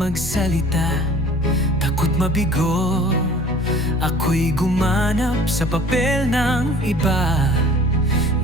magsalita Takot mabigo. Ako'y gumanap sa papel ng iba.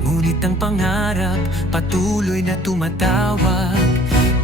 Ngunit ang pangarap patuloy na tumatawag.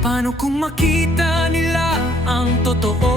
Paano kung makita nila ang totoo?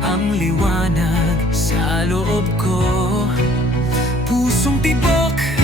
Ang liwanag sa loob ko. Pusong tibok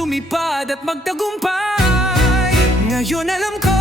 lumipad at magtagumpay. Ngayon alam ko,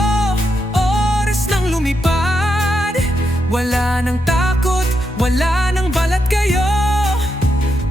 oras nang lumipad. Wala nang takot, wala nang balat kayo.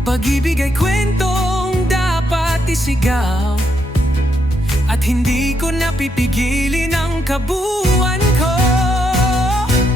Pag-ibig ay kwentong dapat isigaw. At hindi ko napipigilin ang kabuuan ko.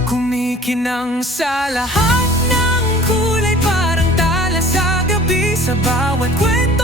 Kumikinang sa lahat ng kulay Parang tala sa gabi Sa bawat kwento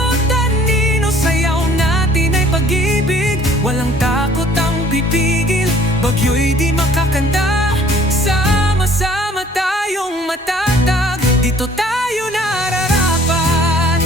pipigil Bagyo'y di makakanta. Sama-sama tayong matatag Dito tayo nararapat.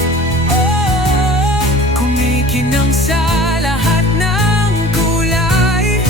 Oh, kumikinang sa lahat ng kulay.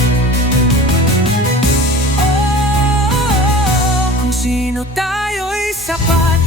Oh, kung sino tayo'y sapat.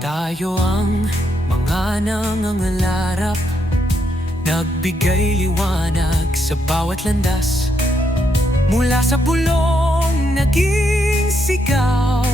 Tayo ang mga nangangalarap Nagbigay liwanag sa bawat landas. Mula sa bulong naging sigaw.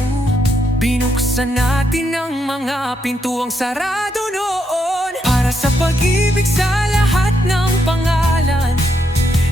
Binuksan natin ang mga pintuang sarado noon. Para sa pag-ibig sa lahat ng pangalan.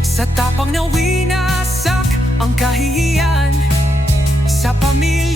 Sa tapang na winasak ang kahihiyan. Sa pamilyang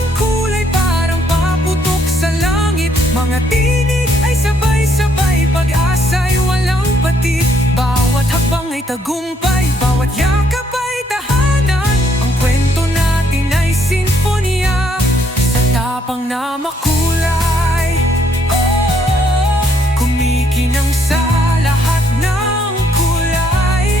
tagumpay Bawat yakap ay tahanan. Ang kwento natin ay sinfonya Sa tapang na makulay. Oh, kumikinang sa lahat ng kulay.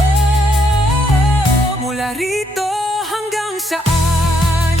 Oh, mula rito hanggang saan?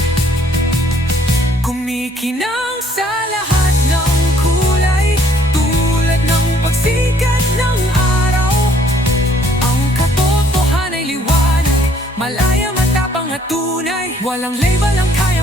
Kumikinang sa lahat mga tunay Walang label ang kaya.